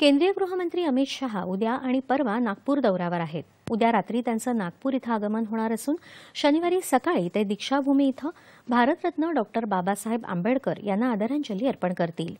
केंद्रीय गृहमंत्री अमित शहा उद्या आणि परवा नागपूर दौऱ्यावर आहेत. उद्या रात्री त्यांचं नागपूर इथं आगमन होणार असून शनिवारी सकाळी ते दीक्षाभूमी इथं भारतरत्न डॉक्टर बाबासाहेब आंबेडकर यांना आदरांजली अर्पण करतील.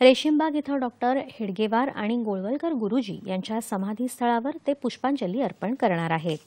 रेशीमबाग इथं डॉक्टर हेडगेवार आणि गोळवलकर गुरुजी यांच्या समाधीस्थळावर ते पुष्पांजली अर्पण करणार आहेत.